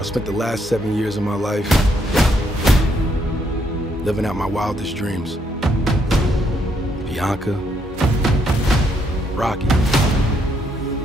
I spent the last seven years of my life living out my wildest dreams. Bianca, Rocky,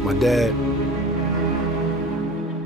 my dad.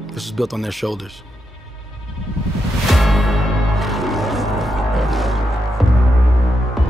This was built on their shoulders.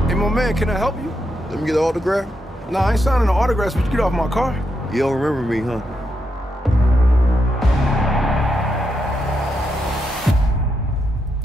Hey, my man, can I help you? Let me get an autograph. Nah, I ain't signing no autographs, but you get off my car. You don't remember me, huh?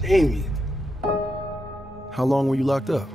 Damian. How long were you locked up?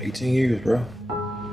18 years, bro.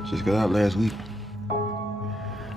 Just got out last week.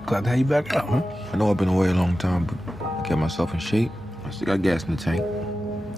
Glad to have you back out, huh? I know I've been away a long time, but I kept myself in shape. I still got gas in the tank.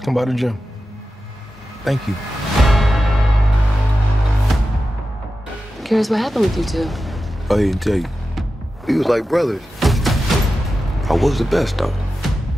Come by the gym. Thank you. Curious what happened with you two? I didn't tell you. We was like brothers. I was the best, though.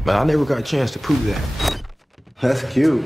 But I never got a chance to prove that. That's cute.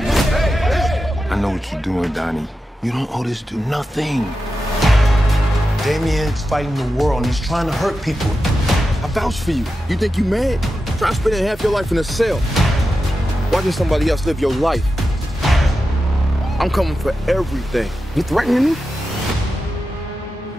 I know what you're doing, Donnie. You don't owe this dude nothing. Damian's fighting the world and he's trying to hurt people. I vouch for you. You think you mad? Try spending half your life in a cell. Watching somebody else live your life. I'm coming for everything. You threatening me?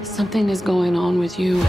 Something is going on with you.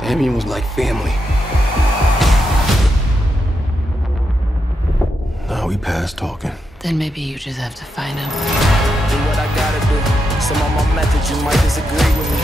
Damian was like family. We past talking. Then maybe you just have to find him. do what I gotta do. Some of my methods you might disagree with me.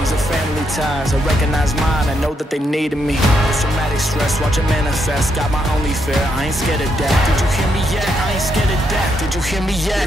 These are family ties. I recognize mine. I know that they needed me. Traumatic stress, watch it manifest. Got my only fear. I ain't scared of that. Did you hear me yet? I ain't scared of that. Did you hear me yet?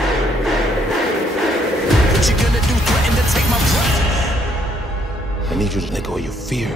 What you gonna do? Threaten to take my breath? I need you to let go of your fear.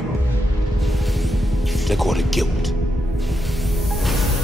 Let go of the guilt.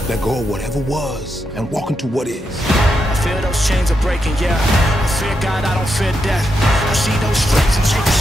Let go of whatever was and walk into what is. I feel those chains are breaking, yeah. I fear God, I don't fear death. I see those stripes and take.